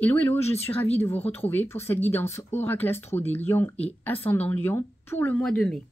Hello, hello, je suis ravie de vous retrouver pour cette guidance Oracle Astro des Lions et Ascendant Lion pour le mois de mai.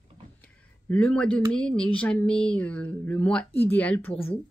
Le mois de mai n'est jamais euh, le mois idéal pour vous.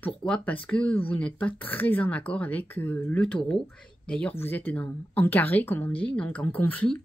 Pourquoi? Parce que vous n'êtes pas très en accord avec euh, le taureau. D'ailleurs, vous êtes en carré, comme on dit, donc en conflit.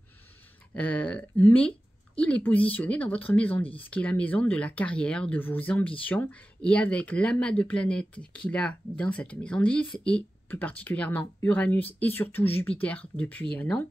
Euh, mais il est positionné dans votre maison 10, qui est la maison de la carrière, de vos ambitions, et avec l'amas de planètes qu'il a dans cette maison 10, et plus particulièrement Uranus et surtout Jupiter depuis un an,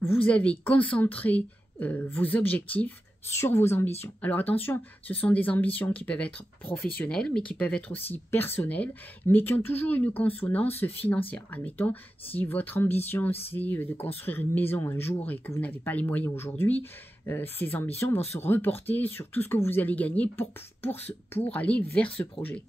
vous avez concentré euh, vos objectifs sur vos ambitions. Alors attention, ce sont des ambitions qui peuvent être professionnelles, mais qui peuvent être aussi personnelles, mais qui ont toujours une consonance financière. Admettons, si votre ambition c'est euh, de construire une maison un jour et que vous n'avez pas les moyens aujourd'hui, euh, ces ambitions vont se reporter sur tout ce que vous allez gagner pour, pour, pour aller vers ce projet.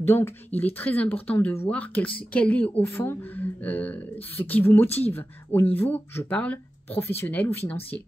Donc, il est très important de voir quel, est au fond euh, ce qui vous motive. Au niveau, je parle, professionnel ou financier.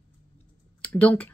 Donc,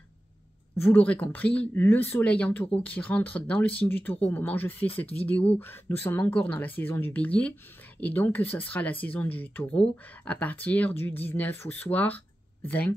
vous l'aurez compris, le soleil en taureau qui rentre dans le signe du taureau au moment où je fais cette vidéo, nous sommes encore dans la saison du bélier, et donc ça sera la saison du taureau à partir du 19 au soir, 20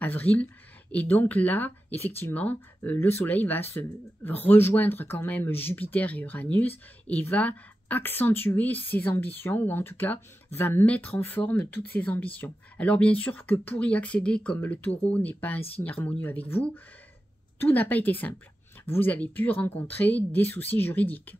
avril, et donc là, effectivement, euh, le Soleil va se rejoindre quand même Jupiter et Uranus et va accentuer ses ambitions, ou en tout cas va mettre en forme toutes ses ambitions. Alors bien sûr que pour y accéder, comme le taureau n'est pas un signe harmonieux avec vous, tout n'a pas été simple. Vous avez pu rencontrer des soucis juridiques,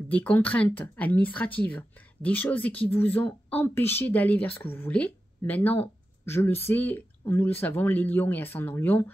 des contraintes administratives, des choses qui vous ont empêché d'aller vers ce que vous voulez. Maintenant, je le sais, nous le savons, les lions et ascendants lions,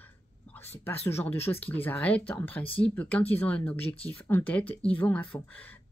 c'est pas ce genre de choses qui les arrête. En principe, quand ils ont un objectif en tête, ils vont à fond.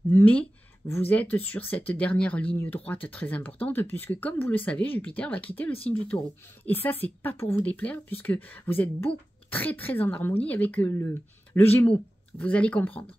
Mais vous êtes sur cette dernière ligne droite très importante, puisque comme vous le savez, Jupiter va quitter le signe du taureau. Et ça, c'est pas pour vous déplaire, puisque vous êtes beau, très très en harmonie avec le, le Gémeaux. Vous allez comprendre.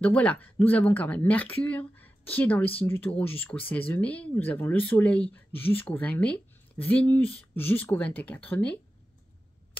Donc voilà, nous avons quand même Mercure, qui est dans le signe du taureau jusqu'au 16 mai. Nous avons le Soleil jusqu'au 20 mai. Vénus jusqu'au 24 mai,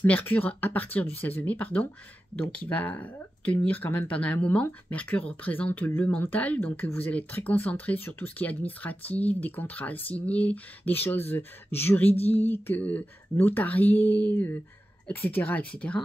Mercure à partir du 16 mai, pardon, donc il va tenir quand même pendant un moment. Mercure représente le mental, donc vous allez être très concentré sur tout ce qui est administratif, des contrats à signer, des choses juridiques, euh, notariées, etc., euh, etc.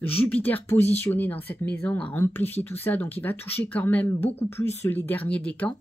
Jupiter positionné dans cette maison a amplifié tout ça, donc il va toucher quand même beaucoup plus les derniers décans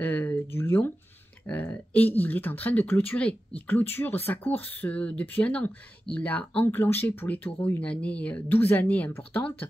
euh, du lion. Euh, et il est en train de clôturer. Il clôture sa course euh, depuis un an. Il a enclenché pour les taureaux une année, 12 euh, années importantes.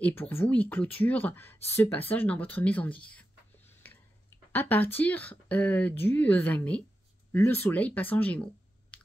Et pour vous, il clôture ce passage dans votre maison 10. À partir du 20 mai, le soleil passe en gémeaux.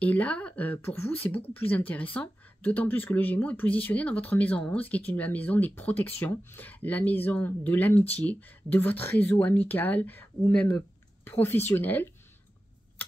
Et là, pour vous, c'est beaucoup plus intéressant, d'autant plus que le gémeaux est positionné dans votre maison 11, qui est une, la maison des protections, la maison de l'amitié, de votre réseau amical ou même professionnel,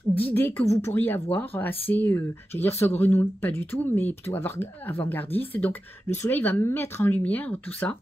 d'idées que vous pourriez avoir assez, euh, je vais dire saugrenouilles, pas du tout, mais plutôt avant-gardiste. Donc le soleil va mettre en lumière tout ça,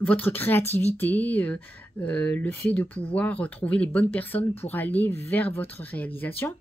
votre créativité, euh, euh, le fait de pouvoir trouver les bonnes personnes pour aller vers votre réalisation.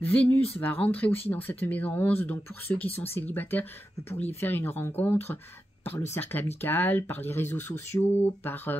Vénus va rentrer aussi dans cette maison 11, donc pour ceux qui sont célibataires, vous pourriez faire une rencontre par le cercle amical, par les réseaux sociaux, par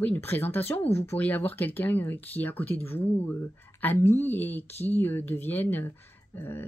oui, une présentation où vous pourriez avoir quelqu'un euh, qui est à côté de vous, euh, ami, et qui euh, devienne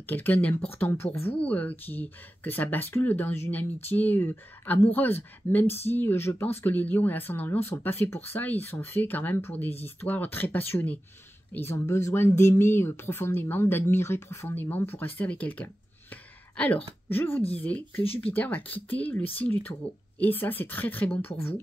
quelqu'un d'important pour vous, qui, que ça bascule dans une amitié amoureuse. Même si je pense que les lions et ascendants lions ne sont pas faits pour ça, ils sont faits quand même pour des histoires très passionnées. Ils ont besoin d'aimer profondément, d'admirer profondément pour rester avec quelqu'un. Alors, je vous disais que Jupiter va quitter le signe du taureau. Et ça, c'est très très bon pour vous.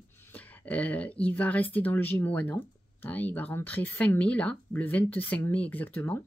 Euh, il va rester dans le Gémeaux un an. Hein, il va rentrer fin mai, là, le 25 mai exactement.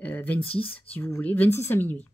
26, euh, si vous voulez. 26 à minuit.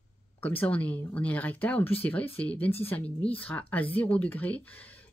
Comme ça, on est, on est recta. En plus, c'est vrai, c'est 26 à minuit. Il sera à 0 degré.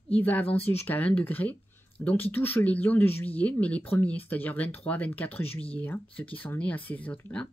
Il va avancer jusqu'à 1 degré. Donc, il touche les lions de juillet, mais les premiers, c'est-à-dire 23, 24 juillet, hein, ceux qui sont nés à ces autres-là.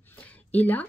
Et là,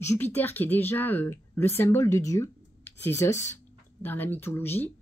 Jupiter, qui est déjà euh, le symbole de Dieu, c'est Zeus dans la mythologie,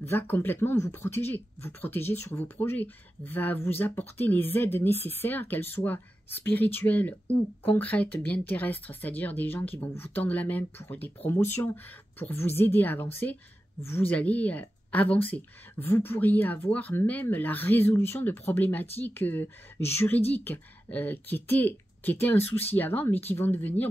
va complètement vous protéger, vous protéger sur vos projets, va vous apporter les aides nécessaires, qu'elles soient spirituelles ou concrètes, bien terrestres, c'est-à-dire des gens qui vont vous tendre la main pour des promotions, pour vous aider à avancer, vous allez euh, avancer. Vous pourriez avoir même la résolution de problématiques euh, juridiques euh, qui étaient qui étaient un souci avant, mais qui vont devenir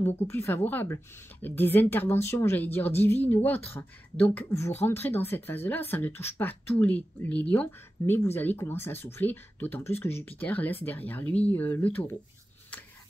beaucoup plus favorables. Des interventions, j'allais dire, divines ou autres. Donc, vous rentrez dans cette phase-là, ça ne touche pas tous les, lions, mais vous allez commencer à souffler, d'autant plus que Jupiter laisse derrière lui euh, le taureau.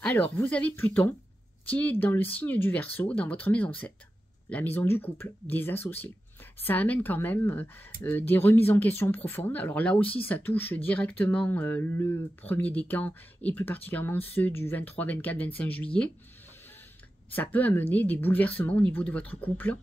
Alors, vous avez Pluton, qui est dans le signe du Verseau, dans votre maison 7, la maison du couple, des associés ça amène quand même euh, des remises en question profondes. Alors là aussi, ça touche directement euh, le premier décan et plus particulièrement ceux du 23, 24, 25 juillet. Ça peut amener des bouleversements au niveau de votre couple.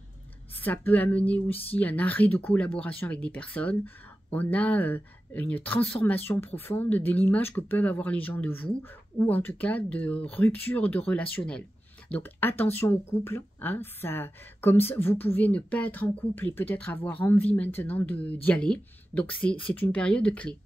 Ça peut amener aussi un arrêt de collaboration avec des personnes. On a euh, une transformation profonde de l'image que peuvent avoir les gens de vous ou en tout cas de rupture de relationnel. Donc attention au couple, hein, ça, comme vous pouvez ne pas être en couple et peut-être avoir envie maintenant d'y aller. Donc c'est une période clé.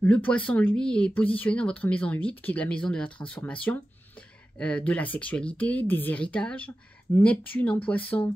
Le poisson, lui, est positionné dans votre maison 8, qui est la maison de la transformation, euh, de la sexualité, des héritages. Neptune en poisson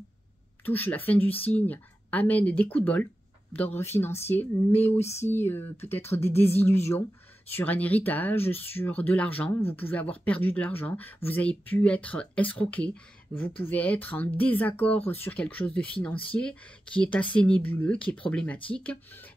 touche la fin du signe, amène des coups de bol d'ordre financier, mais aussi euh, peut-être des désillusions, sur un héritage, sur de l'argent, vous pouvez avoir perdu de l'argent, vous avez pu être escroqué, vous pouvez être en désaccord sur quelque chose de financier qui est assez nébuleux, qui est problématique,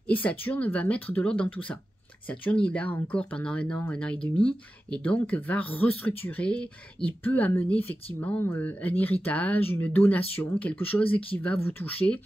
et Saturne va mettre de l'ordre dans tout ça. Saturne, il a encore pendant un an, un an et demi, et donc va restructurer. Il peut amener effectivement euh, un héritage, une donation, quelque chose qui va vous toucher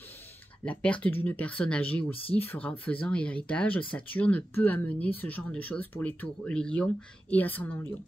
la perte d'une personne âgée aussi, faisant héritage, Saturne peut amener ce genre de choses pour les, les lions et ascendant lion.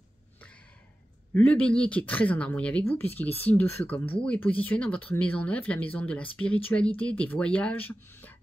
Le bélier qui est très en harmonie avec vous, puisqu'il est signe de feu comme vous, est positionné dans votre maison neuve, la maison de la spiritualité, des voyages,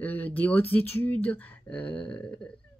euh, des hautes études, euh,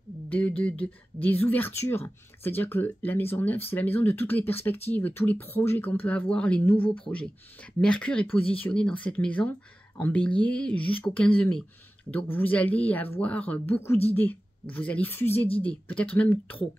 des ouvertures. C'est-à-dire que la maison neuve, c'est la maison de toutes les perspectives, tous les projets qu'on peut avoir, les nouveaux projets. Mercure est positionné dans cette maison en bélier jusqu'au 15 mai. Donc vous allez avoir beaucoup d'idées, vous allez fuser d'idées, peut-être même trop.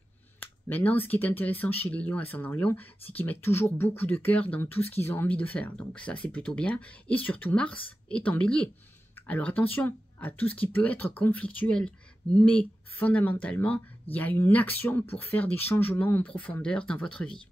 Maintenant, ce qui est intéressant chez les lions ascendant lion, c'est qu'ils mettent toujours beaucoup de cœur dans tout ce qu'ils ont envie de faire. Donc ça, c'est plutôt bien. Et surtout, Mars est en bélier. Alors attention à tout ce qui peut être conflictuel. Mais fondamentalement, il y a une action pour faire des changements en profondeur dans votre vie.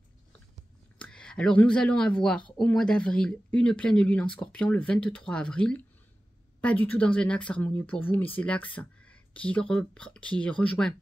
Alors nous allons avoir au mois d'avril une pleine lune en scorpion le 23 avril. Pas du tout dans un axe harmonieux pour vous, mais c'est l'axe qui, rejoint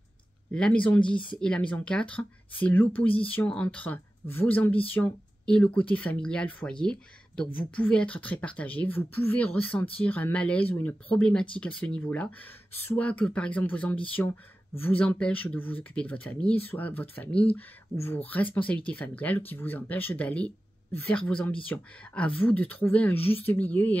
la maison 10 et la maison 4. C'est l'opposition entre vos ambitions et le côté familial, foyer. Donc vous pouvez être très partagé, vous pouvez ressentir un malaise ou une problématique à ce niveau-là, soit que par exemple vos ambitions vous empêche de vous occuper de votre famille, soit votre famille ou vos responsabilités familiales qui vous empêchent d'aller vers vos ambitions. À vous de trouver un juste milieu et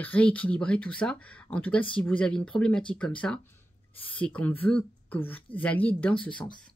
rééquilibrer tout ça. En tout cas, si vous avez une problématique comme ça, c'est qu'on veut que vous alliez dans ce sens.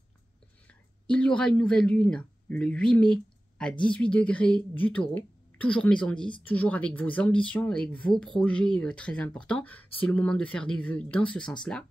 Il y aura une nouvelle lune le 8 mai à 18 degrés du taureau, toujours maison 10, toujours avec vos ambitions, avec vos projets euh, très importants. C'est le moment de faire des vœux dans ce sens-là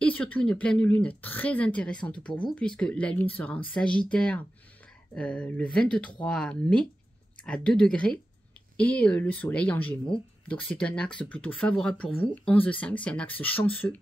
et surtout une pleine lune très intéressante pour vous, puisque la lune sera en Sagittaire euh, le 23 mai à 2 degrés, et euh, le soleil en Gémeaux. Donc c'est un axe plutôt favorable pour vous, 11-5, c'est un axe chanceux.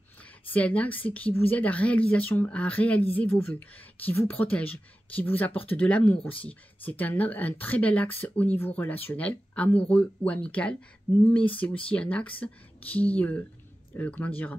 C'est un axe qui vous aide à, réalisation, à réaliser vos voeux, qui vous protège, qui vous apporte de l'amour aussi. C'est un, très bel axe au niveau relationnel, amoureux ou amical, mais c'est aussi un axe qui, euh, comment dire,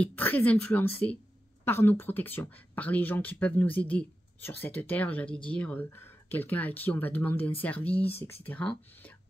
est très influencé par nos protections, par les gens qui peuvent nous aider sur cette terre, j'allais dire, euh, quelqu'un à qui on va demander un service, etc.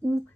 Ou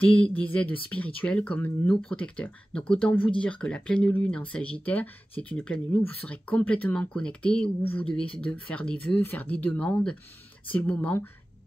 des, aides spirituelles comme nos protecteurs. Donc autant vous dire que la pleine lune en Sagittaire, c'est une pleine lune où vous serez complètement connecté, où vous devez faire des vœux, faire des demandes. C'est le moment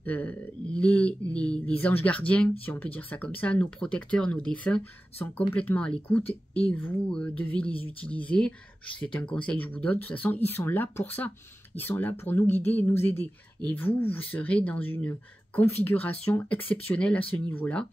euh, les, anges gardiens, si on peut dire ça comme ça, nos protecteurs, nos défunts, sont complètement à l'écoute et vous euh, devez les utiliser. C'est un conseil que je vous donne. De toute façon, ils sont là pour ça. Ils sont là pour nous guider et nous aider. Et vous, vous serez dans une configuration exceptionnelle à ce niveau-là,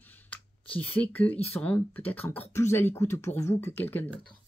qui fait qu'ils seront peut-être encore plus à l'écoute pour vous que quelqu'un d'autre.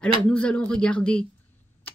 Alors, nous allons regarder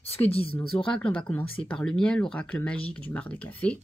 ce que disent nos oracles. On va commencer par le mien, l'oracle magique du mar de café.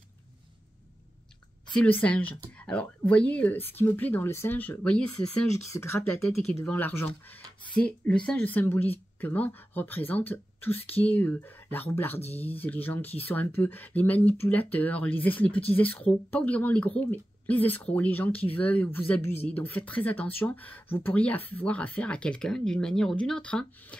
C'est le singe. Alors, voyez, euh, ce qui me plaît dans le singe, vous voyez ce singe qui se gratte la tête et qui est devant l'argent. C'est le singe symboliquement représente tout ce qui est euh, la roublardise, les gens qui sont un peu les manipulateurs, les, les petits escrocs, pas obligatoirement les gros, mais les escrocs, les gens qui veulent vous abuser. Donc faites très attention, vous pourriez avoir affaire à quelqu'un d'une manière ou d'une autre. Hein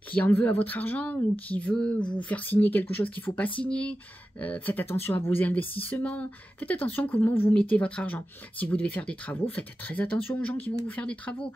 qui en veut à votre argent ou qui veut vous faire signer quelque chose qu'il ne faut pas signer. Euh, faites attention à vos investissements. Faites attention comment vous mettez votre argent. Si vous devez faire des travaux, faites très attention aux gens qui vont vous faire des travaux.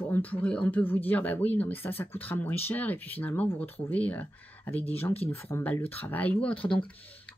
On, peut vous dire, bah oui, non mais ça, ça coûtera moins cher. Et puis finalement, vous retrouvez euh, avec des gens qui ne feront pas le travail ou autre. Donc,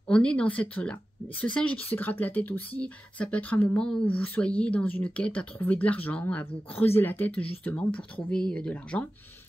on est dans cette là. Ce singe qui se gratte la tête aussi, ça peut être un moment où vous soyez dans une quête à trouver de l'argent, à vous creuser la tête justement pour trouver euh, de l'argent.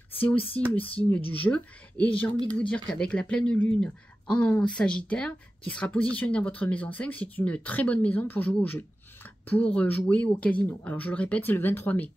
C'est aussi le signe du jeu. Et j'ai envie de vous dire qu'avec la pleine lune en Sagittaire, qui sera positionnée dans votre maison 5, c'est une très bonne maison pour jouer au jeu, pour euh, jouer au casino. Alors je le répète, c'est le 23 mai.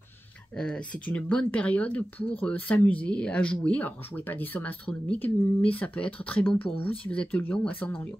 Euh, c'est une bonne période pour euh, s'amuser, à jouer. Alors, jouez pas des sommes astronomiques, mais ça peut être très bon pour vous si vous êtes lion ou ascendant lion.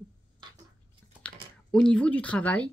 Au niveau du travail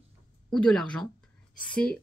ou de l'argent, c'est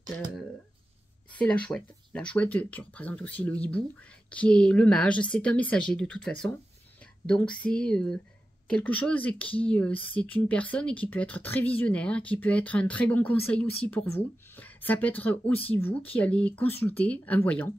la chouette. La chouette qui représente aussi le hibou qui est le mage. C'est un messager de toute façon. Donc c'est euh, quelque chose qui, euh, c'est une personne qui peut être très visionnaire, qui peut être un très bon conseil aussi pour vous. Ça peut être aussi vous qui allez consulter un voyant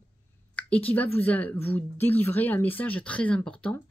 et qui va vous, euh, vous délivrer un message très important.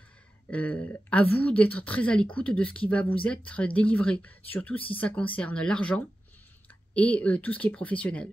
à vous d'être très à l'écoute de ce qui va vous être délivré, surtout si ça concerne l'argent et tout ce qui est professionnel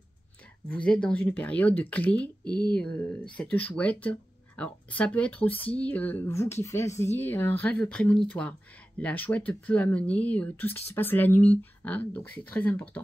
vous êtes dans une période clé et euh, cette chouette, alors ça peut être aussi euh, vous qui faisiez un rêve prémonitoire. La chouette peut amener euh, tout ce qui se passe la nuit, hein, donc c'est très important.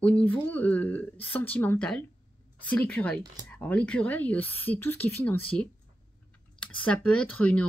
Au niveau sentimental, c'est l'écureuil. Alors l'écureuil, c'est tout ce qui est financier. Ça peut être une,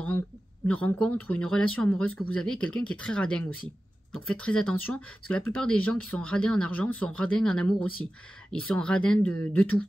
une rencontre, une relation amoureuse que vous avez, quelqu'un qui est très radin aussi. Donc faites très attention, parce que la plupart des gens qui sont radins en argent sont radins en amour aussi. Ils sont radins de, tout.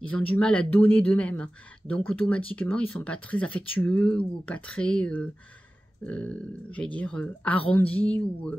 Ils ont du mal à donner d'eux-mêmes. Donc automatiquement, ils ne sont pas très affectueux ou pas très, euh, euh, j'allais dire, euh, arrondis ou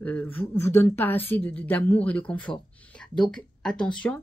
vous vous donnent pas assez d'amour et de confort. Donc attention,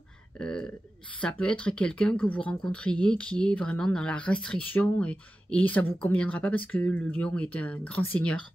ça peut être quelqu'un que vous rencontriez qui est vraiment dans la restriction et, ça vous conviendra pas parce que le lion est un grand seigneur,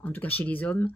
en tout cas chez les hommes.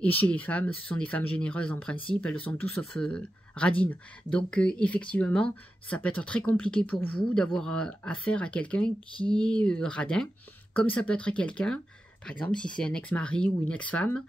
Et chez les femmes, ce sont des femmes généreuses en principe, elles sont tout sauf euh, radines. Donc euh, effectivement, ça peut être très compliqué pour vous d'avoir euh, affaire à quelqu'un qui est radin, comme ça peut être quelqu'un, par exemple si c'est un ex-mari ou une ex-femme,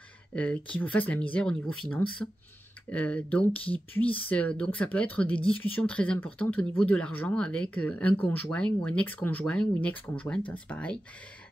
qui vous fasse la misère au niveau finance. donc qui puisse, donc ça peut être des discussions très importantes au niveau de l'argent avec un conjoint ou un ex-conjoint ou une ex-conjointe, hein, c'est pareil.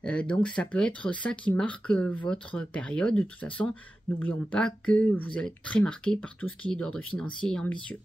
Euh, donc ça peut être ça qui marque euh, votre période. De toute façon, n'oublions pas que vous allez être très marqué par tout ce qui est d'ordre financier et ambitieux.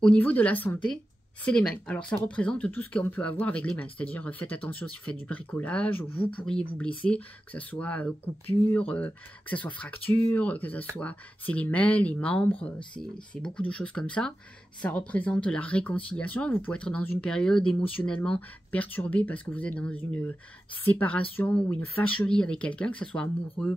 Au niveau de la santé, c'est les mains. Alors ça représente tout ce qu'on peut avoir avec les mains, c'est-à-dire faites attention si vous faites du bricolage, vous pourriez vous blesser, que ce soit euh, coupure, euh, que ce soit fracture, que ce soit... C'est les mains, les membres, euh, c'est beaucoup de choses comme ça. Ça représente la réconciliation, vous pouvez être dans une période émotionnellement perturbée parce que vous êtes dans une séparation ou une fâcherie avec quelqu'un, que ce soit amoureux,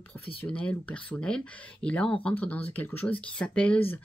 professionnel ou personnel. Et là, on rentre dans quelque chose qui s'apaise,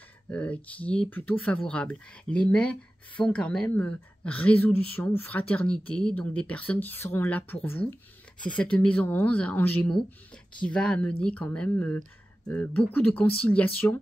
qui est plutôt favorable. Les mains font quand même euh, résolution ou fraternité, donc des personnes qui seront là pour vous. C'est cette maison 11 en gémeaux qui va amener quand même euh, euh, beaucoup de conciliation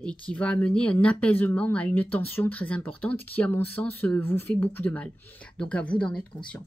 et qui va amener un apaisement à une tension très importante qui, à mon sens, vous fait beaucoup de mal. Donc à vous d'en être conscient.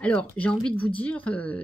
Alors, j'ai envie de vous dire,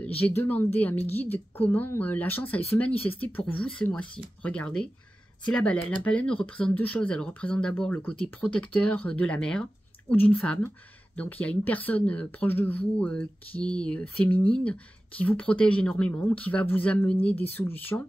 j'ai demandé à mes guides comment la chance allait se manifester pour vous ce mois-ci. Regardez, c'est la baleine. La baleine représente deux choses. Elle représente d'abord le côté protecteur de la mère ou d'une femme. Donc il y a une personne euh, proche de vous euh, qui est euh, féminine, qui vous protège énormément, qui va vous amener des solutions.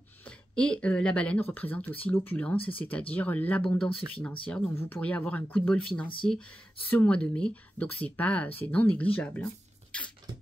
Et la baleine représente aussi l'opulence, c'est-à-dire l'abondance financière. Donc vous pourriez avoir un coup de bol financier ce mois de mai. Donc c'est pas, c'est non négligeable. Hein.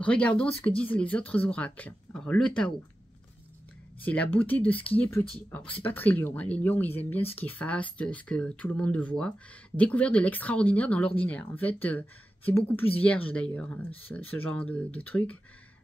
Regardons ce que disent les autres oracles. Alors le Tao, c'est la beauté de ce qui est petit. Alors, c'est pas très lion. Hein. Les lions, ils aiment bien ce qui est faste, ce que tout le monde voit. Découvert de l'extraordinaire dans l'ordinaire. En fait, euh, c'est beaucoup plus vierge d'ailleurs, hein, ce, genre de, truc.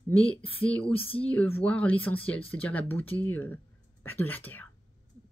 Mais c'est aussi euh, voir l'essentiel, c'est-à-dire la beauté euh, bah, de la terre.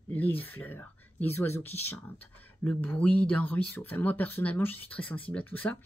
Les fleurs, les oiseaux qui chantent, le bruit d'un ruisseau. Enfin, moi, personnellement, je suis très sensible à tout ça.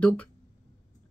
Donc,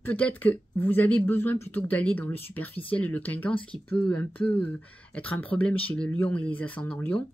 peut-être que vous avez besoin, plutôt que d'aller dans le superficiel et le quinquant, ce qui peut un peu euh, être un problème chez les lions et les ascendants lions,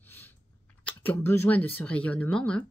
qui ont besoin de ce rayonnement, hein,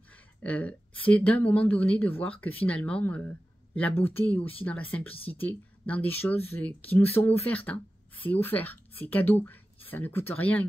euh, c'est d'un moment donné de voir que finalement, euh, la beauté est aussi dans la simplicité, dans des choses qui nous sont offertes. Hein. C'est offert, c'est cadeau, ça ne coûte rien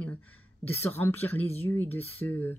de se remplir les yeux et de, se,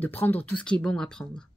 de prendre tout ce qui est bon à prendre.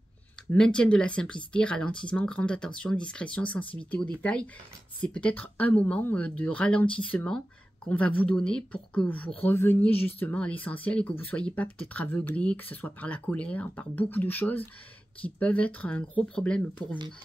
Maintien de la simplicité, ralentissement, grande attention, discrétion, sensibilité aux détails. C'est peut-être un moment euh, de ralentissement qu'on va vous donner pour que vous reveniez justement à l'essentiel et que vous ne soyez pas peut-être aveuglé, que ce soit par la colère, par beaucoup de choses qui peuvent être un gros problème pour vous.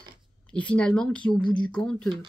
Et finalement, qui au bout du compte, euh,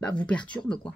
bah, vous perturbent quoi.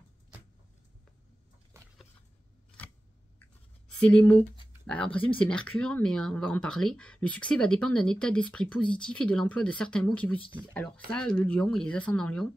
C'est les mots. Bah, en principe, c'est Mercure, mais hein, on va en parler. Le succès va dépendre d'un état d'esprit positif et de l'emploi de certains mots qui vous utilisent. Alors ça, le lion et les ascendants lion,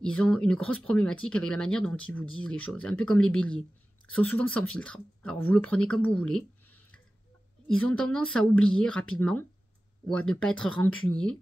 ils ont une grosse problématique avec la manière dont ils vous disent les choses. Un peu comme les béliers. Ils sont souvent sans filtre. Alors vous le prenez comme vous voulez. Ils ont tendance à oublier rapidement, ou à ne pas être rancuniers,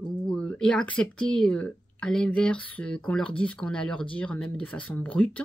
ou, euh, et à accepter euh, à l'inverse euh, qu'on leur dise ce qu'on a à leur dire, même de façon brute.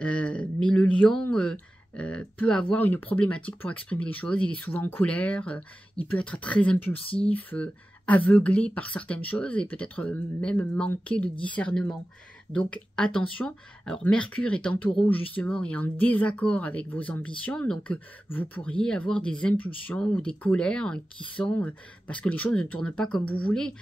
mais le lion euh, peut avoir une problématique pour exprimer les choses. Il est souvent en colère, euh, il peut être très impulsif, euh, aveuglé par certaines choses et peut-être même manquer de discernement. Donc attention, alors Mercure est en taureau justement et en désaccord avec vos ambitions, donc vous pourriez avoir des impulsions ou des colères qui sont parce que les choses ne tournent pas comme vous voulez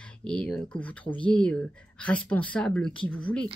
et que vous trouviez responsable qui vous voulez.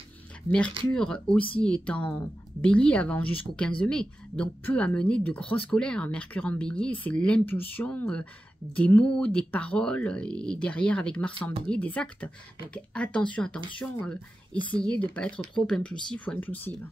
Mercure aussi est en bélier avant jusqu'au 15 mai, donc peut amener de grosses colères. Mercure en bélier, c'est l'impulsion euh, des mots, des paroles, et derrière avec Mars en bélier, des actes. Donc attention, attention, euh, essayez de ne pas être trop impulsif ou impulsive.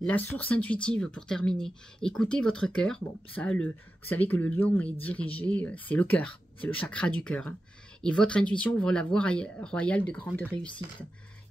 La source intuitive pour terminer. Écoutez votre cœur. Bon, ça, le, vous savez que le lion est dirigé, euh, c'est le cœur, c'est le chakra du cœur. Hein. Et votre intuition ouvre la voie royale de grande réussite.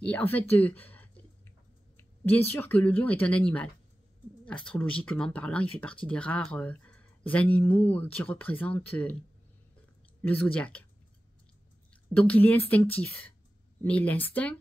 Et en fait, euh, bien sûr que le lion est un animal. Astrologiquement parlant, il fait partie des rares animaux euh, qui représentent le zodiaque. Donc il est instinctif. Mais l'instinct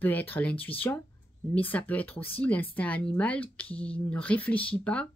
peut être l'intuition, mais ça peut être aussi l'instinct animal qui ne réfléchit pas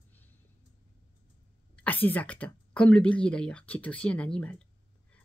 à ses actes, comme le bélier d'ailleurs, qui est aussi un animal.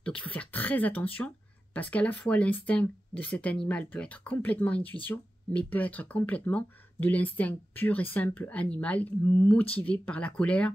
Donc il faut faire très attention parce qu'à la fois l'instinct de cet animal peut être complètement intuition, mais peut être complètement de l'instinct pur et simple animal motivé par la colère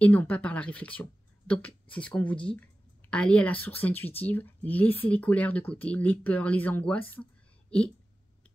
et non pas par la réflexion. Donc c'est ce qu'on vous dit, allez à la source intuitive, laissez les colères de côté, les peurs, les angoisses et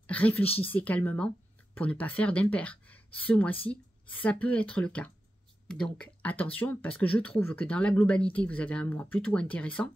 réfléchissez calmement pour ne pas faire d'impair. Ce mois-ci, ça peut être le cas. Donc attention, parce que je trouve que dans la globalité, vous avez un mois plutôt intéressant.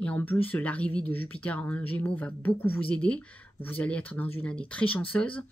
Et en plus, l'arrivée de Jupiter en Gémeaux va beaucoup vous aider. Vous allez être dans une année très chanceuse.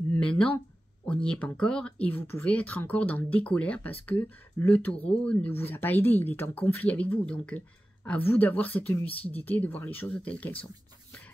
Maintenant, on n'y est pas encore et vous pouvez être encore dans des colères parce que le taureau ne vous a pas aidé. Il est en conflit avec vous. Donc, à vous d'avoir cette lucidité, de voir les choses telles qu'elles sont.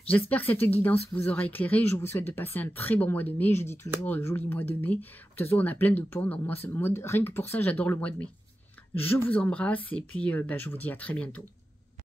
J'espère que cette guidance vous aura éclairé. Je vous souhaite de passer un très bon mois de mai. Je dis toujours euh, joli mois de mai. De toute façon, on a plein de ponts. Donc moi, rien que pour ça, j'adore le mois de mai. Je vous embrasse et puis euh, bah, je vous dis à très bientôt.